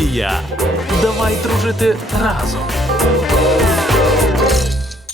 Дружболандія. Давай дружити разом.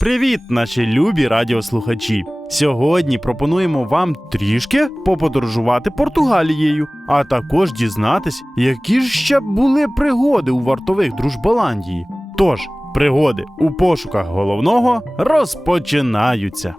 Привіт, наші любі радіослухачі! Сьогодні пропонуємо вам трішки поподорожувати Португалією, а також дізнатись, які ж ще були пригоди у вартових Дружболандії. Тож, пригоди у пошуках головного розпочинаються.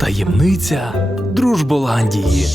Таємниця Дружболандії.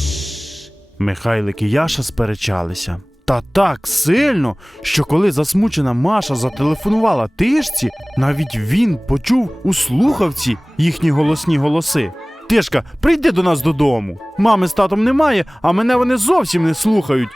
Михайлик і Яша сперечалися. Та так сильно, що коли засмучена Маша зателефонувала тишці, навіть він почув у слухавці їхні голосні голоси. Тишка, прийди до нас додому. Мами з татом немає, а мене вони зовсім не слухають.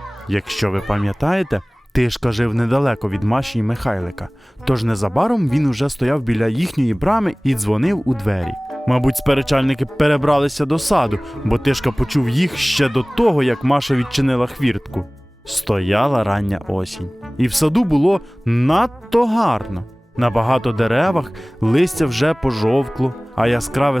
Якщо ви пам'ятаєте, Тишка жив недалеко від Маші і Михайлика, тож незабаром він уже стояв біля їхньої брами і дзвонив у двері. Мабуть, сперечальники перебралися до саду, бо Тишка почув їх ще до того, як Маша відчинила хвіртку. Стояла рання осінь, і в саду було надто гарно. На багато деревах листя вже пожовкло, а яскраве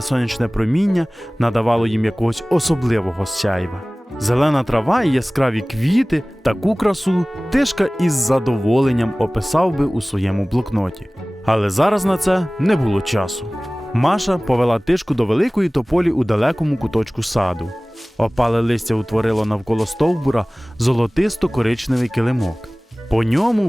сонячне проміння надавало їм якогось особливого сяйва. Зелена трава і яскраві квіти, таку красу Тишка із задоволенням описав би у своєму блокноті. Але зараз на це не було часу. Маша повела тишку до великої тополі у далекому куточку саду. Опале листя утворило навколо стовбура золотисто-коричневий килимок. По ньому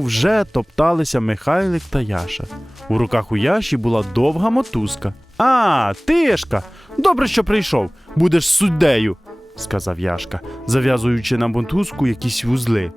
вже топталися Михайлик та Яша. У руках у Яші була довга мотузка. А, тишка! Добре, що прийшов. Будеш суддею, сказав Яшка, зав'язуючи на мотузку якісь вузли.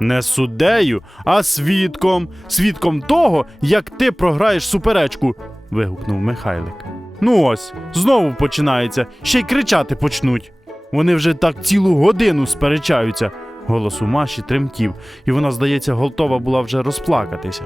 Не суддею, а свідком. Свідком того, як ти програєш суперечку. вигукнув Михайлик. Ну ось, знову починається, ще й кричати почнуть. Вони вже так цілу годину сперечаються. Голос у Маші тремтів, і вона, здається, готова була вже розплакатися.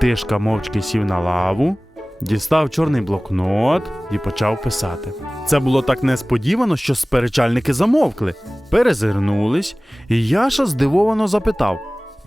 Тишка мовчки сів на лаву, дістав чорний блокнот і почав писати. Це було так несподівано, що сперечальники замовкли, перезирнулись, і Яша здивовано запитав: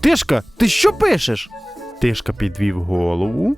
Тишка, ти що пишеш? Тишка підвів голову.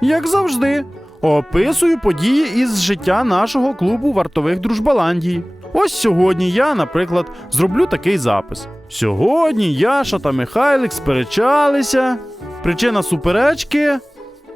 Як завжди, описую події із життя нашого клубу вартових Дружбаландії. Ось сьогодні я, наприклад, зроблю такий запис. Сьогодні Яша та Михайлик сперечалися. Причина суперечки.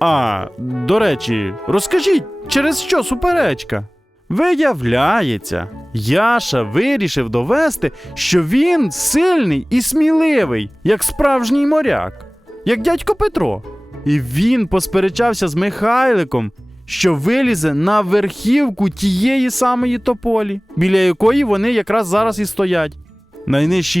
А, до речі, розкажіть, через що суперечка? Виявляється, Яша вирішив довести, що він сильний і сміливий, як справжній моряк, як дядько Петро. І він посперечався з Михайликом, що вилізе на верхівку тієї самої тополі, біля якої вони якраз зараз і стоять. Найнижчі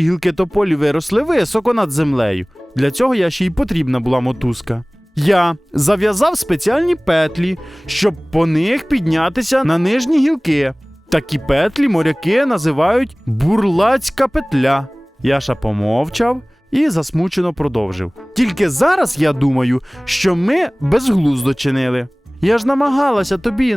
гілки тополі виросли високо над землею. Для цього я ще й потрібна була мотузка. Я зав'язав спеціальні петлі, щоб по них піднятися на нижні гілки. Такі петлі моряки називають бурлацька петля. Яша помовчав і засмучено продовжив. Тільки зараз я думаю, що ми безглуздо чинили. Я ж намагалася тобі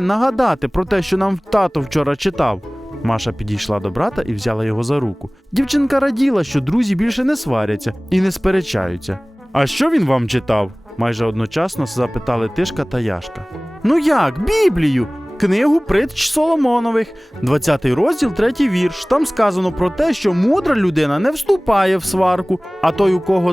нагадати про те, що нам тато вчора читав. Маша підійшла до брата і взяла його за руку. Дівчинка раділа, що друзі більше не сваряться і не сперечаються. А що він вам читав? майже одночасно запитали Тишка та Яшка. Ну як, Біблію? Книгу притч Соломонових, 20 розділ, 3 вірш. Там сказано про те, що мудра людина не вступає в сварку, а той, у кого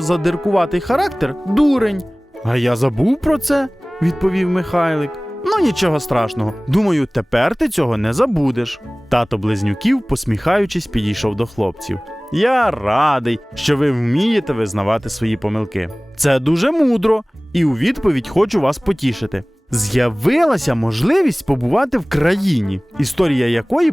задиркуватий характер, дурень. А я забув про це, відповів Михайлик. Ну нічого страшного. Думаю, тепер ти цього не забудеш. Тато близнюків, посміхаючись, підійшов до хлопців. Я радий, що ви вмієте визнавати свої помилки. Це дуже мудро, і у відповідь хочу вас потішити. З'явилася можливість побувати в країні, історія якої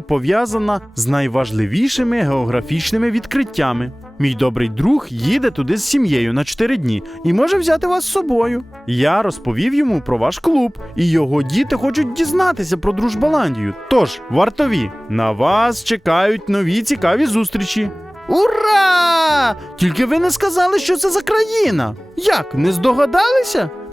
пов'язана з найважливішими географічними відкриттями. Мій добрий друг їде туди з сім'єю на 4 дні і може взяти вас з собою. Я розповів йому про ваш клуб, і його діти хочуть дізнатися про Дружбаландію. Тож, вартові, на вас чекають нові цікаві зустрічі. Ура! Тільки ви не сказали, що це за країна. Як, не здогадалися?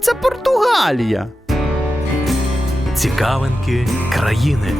Це Португалія. Цікавинки країни.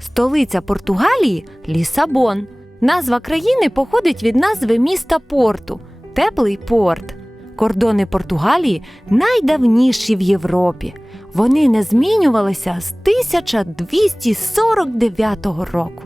Столиця Португалії Лісабон. Назва країни походить від назви міста порту теплий порт. Кордони Португалії найдавніші в Європі. Вони не змінювалися з 1249 року.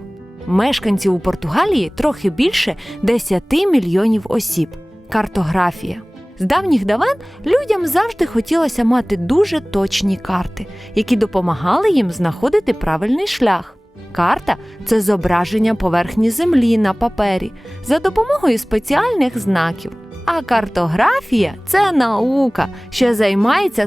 Мешканців у Португалії трохи більше 10 мільйонів осіб. Картографія. З давніх давен людям завжди хотілося мати дуже точні карти, які допомагали їм знаходити правильний шлях. Карта це зображення поверхні землі на папері за допомогою спеціальних знаків. А картографія це наука, що займається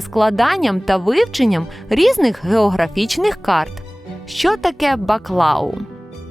складанням та вивченням різних географічних карт. Що таке баклау?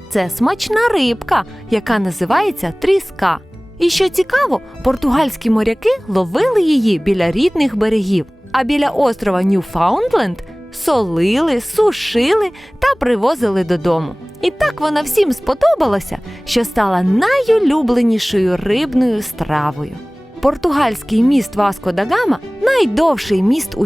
Це смачна рибка, яка називається тріска. І що цікаво, португальські моряки ловили її біля рідних берегів, а біля острова Ньюфаундленд солили, сушили та привозили додому. І так вона всім сподобалася, що стала найулюбленішою рибною стравою. Португальський міст Васко да Гама найдовший міст у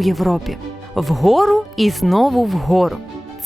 Європі. Вгору і знову вгору.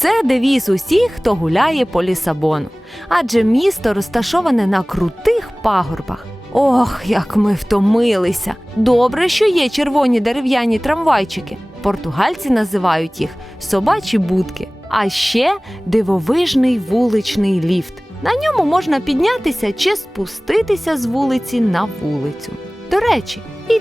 Це девіз усіх, хто гуляє по Лісабону. Адже місто розташоване на крутих пагорбах. Ох, як ми втомилися! Добре, що є червоні дерев'яні трамвайчики. Португальці називають їх собачі будки. А ще дивовижний вуличний ліфт. На ньому можна піднятися чи спуститися з вулиці на вулицю. До речі, і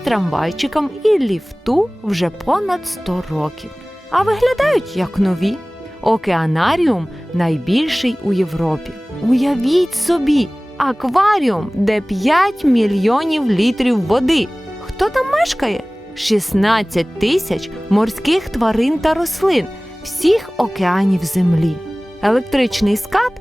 трамвайчикам, і ліфту вже понад 100 років. А виглядають як нові. Океанаріум найбільший у Європі. Уявіть собі, акваріум, де 5 мільйонів літрів води. Хто там мешкає? 16 тисяч морських тварин та рослин всіх океанів землі. Електричний скат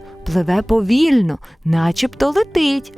пливе повільно, начебто летить.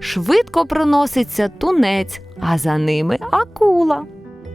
Швидко проноситься тунець, а за ними акула.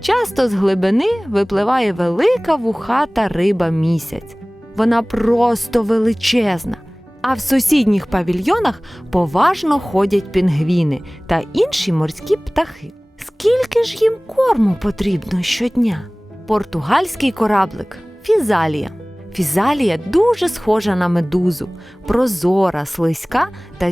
Часто з глибини випливає велика вухата риба місяць. Вона просто величезна. А в сусідніх павільйонах поважно ходять пінгвіни та інші морські птахи. Скільки ж їм корму потрібно щодня? Португальський кораблик фізалія. Фізалія дуже схожа на медузу, прозора, слизька та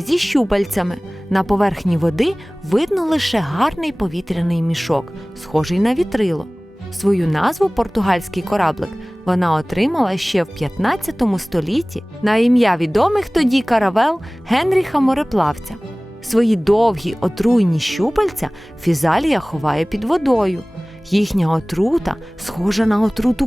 зі щупальцями. На поверхні води видно лише гарний повітряний мішок, схожий на вітрило. Свою назву португальський кораблик вона отримала ще в 15 столітті на ім'я відомих тоді каравел Генріха Мореплавця. Свої довгі отруйні щупальця фізалія ховає під водою. Їхня отрута схожа на отруту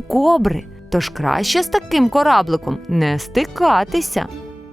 кобри, тож краще з таким корабликом не стикатися.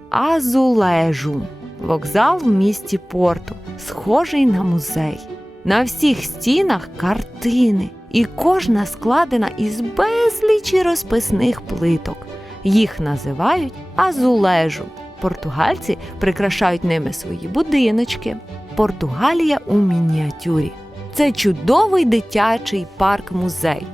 Азулежу вокзал в місті Порту, схожий на музей. На всіх стінах картини, і кожна складена із безлічі розписних плиток. Їх називають азулежу. Португальці прикрашають ними свої будиночки. Португалія у мініатюрі. Це чудовий дитячий парк-музей.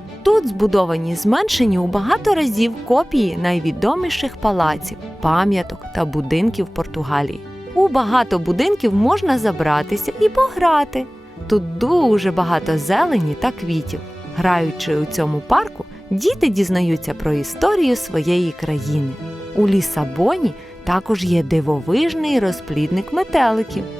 Тут збудовані зменшені у багато разів копії найвідоміших палаців, пам'яток та будинків Португалії. У багато будинків можна забратися і пограти. Тут дуже багато зелені та квітів. Граючи у цьому парку, діти дізнаються про історію своєї країни. У Лісабоні також є дивовижний розплідник метеликів.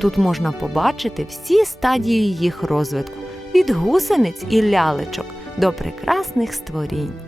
Тут можна побачити всі стадії їх розвитку від гусениць і лялечок до прекрасних створінь.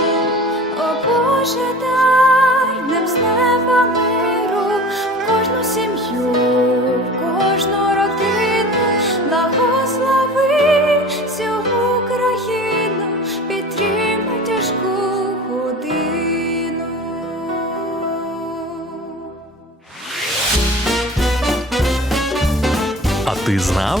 ти знав?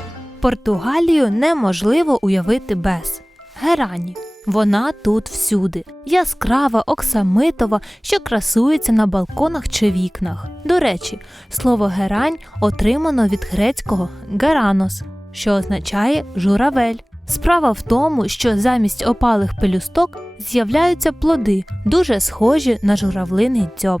Португалію неможливо уявити без герані. Вона тут всюди, яскрава, оксамитова, що красується на балконах чи вікнах. До речі, слово герань отримано від грецького геранос, що означає журавель. Справа в тому, що замість опалих пелюсток з'являються плоди, дуже схожі на журавлиний дзьоб.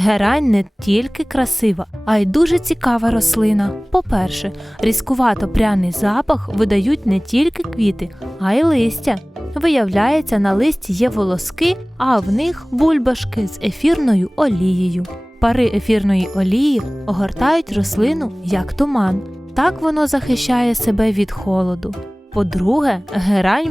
Герань не тільки красива, а й дуже цікава рослина. По-перше, різкувато пряний запах видають не тільки квіти, а й листя. Виявляється, на листі є волоски, а в них бульбашки з ефірною олією. Пари ефірної олії огортають рослину як туман. Так воно захищає себе від холоду. По-друге, герань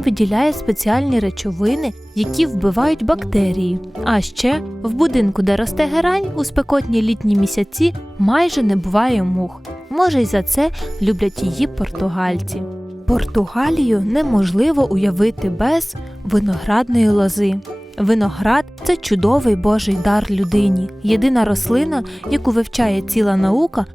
виділяє спеціальні речовини, які вбивають бактерії. А ще в будинку, де росте герань, у спекотні літні місяці майже не буває мух. Може, й за це люблять її португальці. Португалію неможливо уявити без виноградної лози. Виноград це чудовий божий дар людині, єдина рослина, яку вивчає ціла наука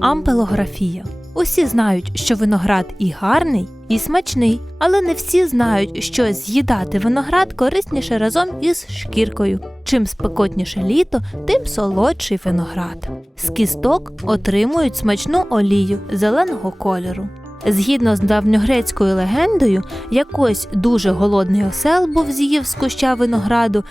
ампелографія. Усі знають, що виноград і гарний, і смачний, але не всі знають, що з'їдати виноград корисніше разом із шкіркою. Чим спекотніше літо, тим солодший виноград. З кісток отримують смачну олію зеленого кольору. Згідно з давньогрецькою легендою, якось дуже голодний осел був з'їв з куща винограду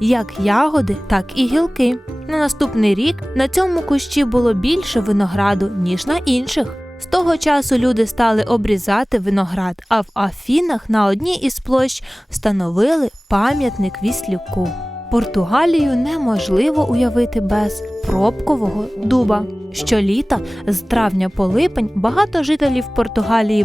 як ягоди, так і гілки. На наступний рік на цьому кущі було більше винограду, ніж на інших. З того часу люди стали обрізати виноград, а в Афінах на одній із площ встановили пам'ятник віслюку. Португалію неможливо уявити без пробкового дуба. Щоліта з травня по липень багато жителів Португалії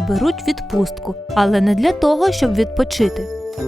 беруть відпустку, але не для того, щоб відпочити.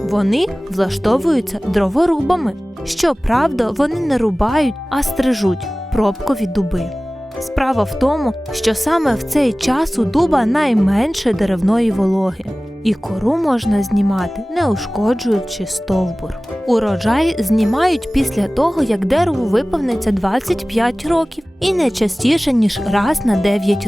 Вони влаштовуються дроворубами. Щоправда, вони не рубають, а стрижуть пробкові дуби. Справа в тому, що саме в цей час у дуба найменше деревної вологи, і кору можна знімати, не ушкоджуючи стовбур. Урожай знімають після того, як дереву виповниться 25 років, і не частіше ніж раз на 9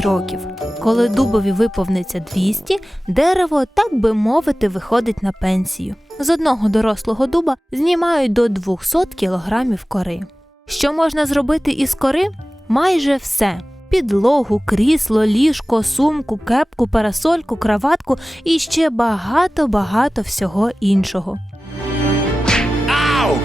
років. Коли дубові виповниться 200, дерево, так би мовити, виходить на пенсію. З одного дорослого дуба знімають до 200 кілограмів кори. Що можна зробити із кори? Майже все. Підлогу, крісло, ліжко, сумку, кепку, парасольку, краватку і ще багато-багато всього іншого. Ау!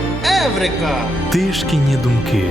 Еврика! Тишкіні думки.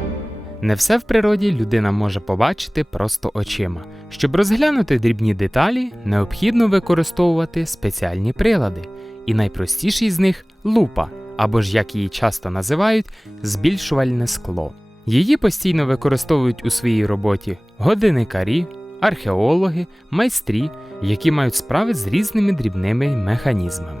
Не все в природі людина може побачити просто очима. Щоб розглянути дрібні деталі, необхідно використовувати спеціальні прилади, і найпростіший з них лупа, або ж як її часто називають, збільшувальне скло. Її постійно використовують у своїй роботі годинникарі, археологи, майстрі, які мають справи з різними дрібними механізмами.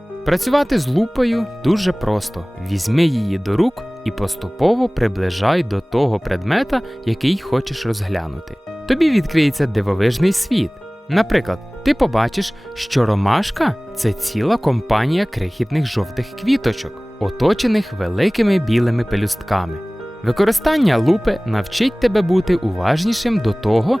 Працювати з лупою дуже просто: візьми її до рук і поступово приближай до того предмета, який хочеш розглянути. Тобі відкриється дивовижний світ. Наприклад, ти побачиш, що ромашка це ціла компанія крихітних жовтих квіточок, оточених великими білими пелюстками. Використання лупи навчить тебе бути уважнішим до того,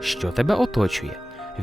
що тебе оточує.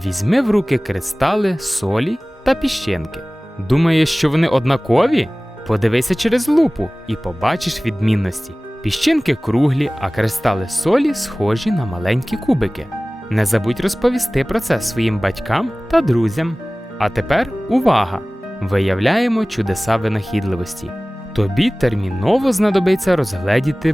Візьми в руки кристали, солі та піщинки. Думаєш, що вони однакові? Подивися через лупу і побачиш відмінності. Піщинки круглі, а кристали солі схожі на маленькі кубики. Не забудь розповісти про це своїм батькам та друзям. А тепер увага! Виявляємо чудеса винахідливості. Тобі терміново знадобиться розгледіти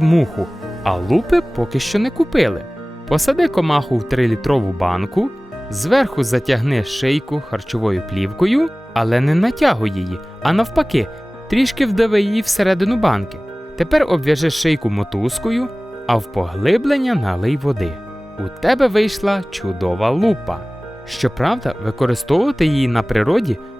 муху, а лупи поки що не купили. Посади комаху в 3-літрову банку, зверху затягни шийку харчовою плівкою, але не натягуй її, а навпаки, трішки вдави її всередину банки. Тепер обв'яжи шийку мотузкою, а в поглиблення налий води. У тебе вийшла чудова лупа. Щоправда, використовувати її на природі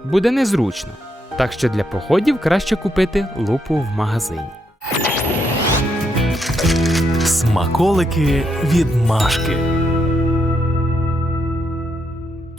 буде незручно, так що для походів краще купити лупу в магазині. Смаколики від Машки.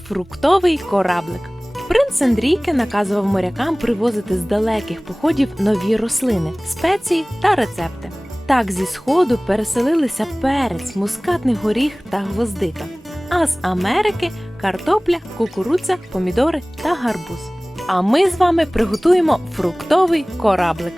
Фруктовий кораблик. Принц Андрійки наказував морякам привозити з далеких походів нові рослини, спеції та рецепти. Так зі сходу переселилися перець, мускатний горіх та гвоздика. А з Америки картопля, кукурудза, помідори та гарбуз. А ми з вами приготуємо фруктовий кораблик.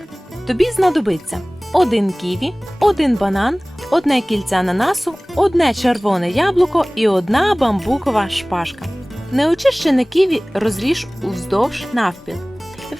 Тобі знадобиться один ківі, один банан, одне кільце ананасу, одне червоне яблуко і одна бамбукова шпажка. Неочищене ківі розріж уздовж навпіл.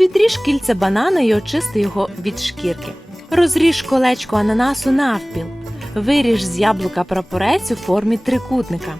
Відріж кільце банана і очисти його від шкірки. Розріж колечко ананасу навпіл. Виріж з яблука прапорець у формі трикутника.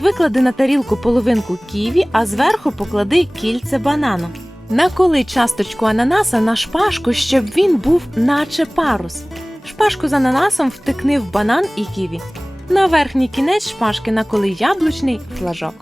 Виклади на тарілку половинку ківі, а зверху поклади кільце банану. Наколи часточку ананаса на шпажку, щоб він був наче парус. Шпажку з ананасом втикни в банан і ківі. На верхній кінець шпажки наколи яблучний флажок.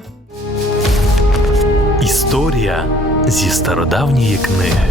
Історія зі стародавньої книги.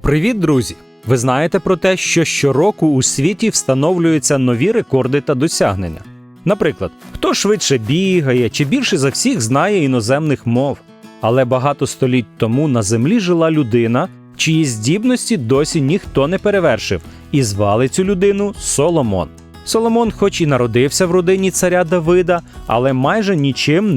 Привіт, друзі! Ви знаєте про те, що щороку у світі встановлюються нові рекорди та досягнення. Наприклад, хто швидше бігає чи більше за всіх знає іноземних мов. Але багато століть тому на землі жила людина, чиї здібності досі ніхто не перевершив, і звали цю людину Соломон. Соломон, хоч і народився в родині царя Давида, але майже нічим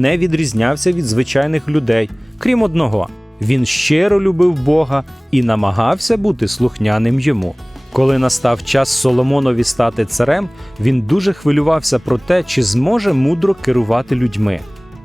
не відрізнявся від звичайних людей, крім одного. Він щиро любив Бога і намагався бути слухняним йому. Коли настав час Соломонові стати царем, він дуже хвилювався про те, чи зможе мудро керувати людьми.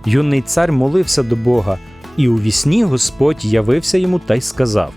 Юний цар молився до Бога, і у вісні Господь явився йому та й сказав: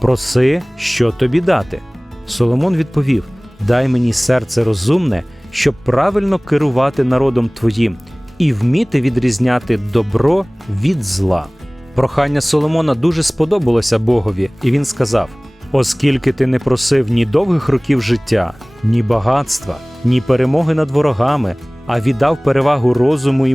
Проси, що тобі дати. Соломон відповів: Дай мені серце розумне, щоб правильно керувати народом твоїм і вміти відрізняти добро від зла. Прохання Соломона дуже сподобалося Богові, і він сказав: Оскільки ти не просив ні довгих років життя, ні багатства, ні перемоги над ворогами, а віддав перевагу розуму і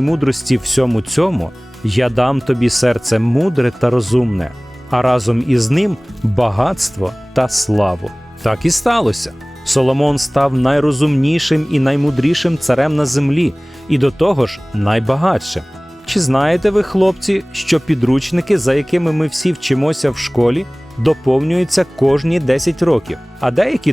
мудрості всьому цьому, я дам тобі серце мудре та розумне, а разом із ним багатство та славу. Так і сталося. Соломон став найрозумнішим і наймудрішим царем на землі, і до того ж найбагатшим. Чи знаєте ви, хлопці, що підручники, за якими ми всі вчимося в школі, доповнюються кожні 10 років, а деякі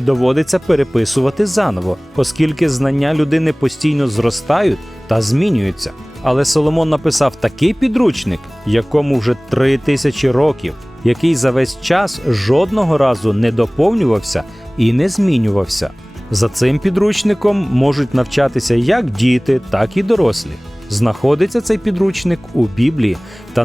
доводиться переписувати заново, оскільки знання людини постійно зростають та змінюються. Але Соломон написав такий підручник, якому вже три тисячі років, який за весь час жодного разу не доповнювався і не змінювався. За цим підручником можуть навчатися як діти, так і дорослі. Знаходиться цей підручник у Біблії та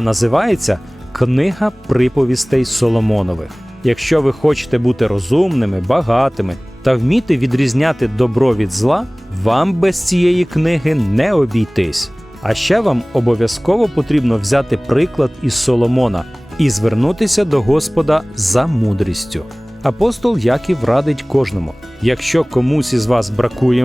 називається Книга приповістей Соломонових. Якщо ви хочете бути розумними, багатими та вміти відрізняти добро від зла, вам без цієї книги не обійтись. А ще вам обов'язково потрібно взяти приклад із Соломона і звернутися до Господа за мудрістю. Апостол Яків радить кожному: якщо комусь із вас бракує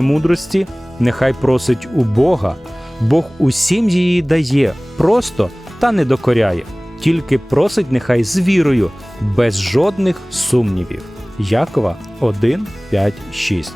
мудрості, нехай просить у Бога, Бог усім її дає просто та не докоряє, тільки просить нехай з вірою, без жодних сумнівів. Якова 1, 5, 6.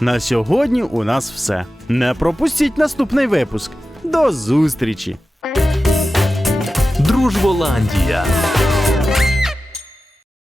На сьогодні у нас все. Не пропустіть наступний випуск. До зустрічі! Дружболандія.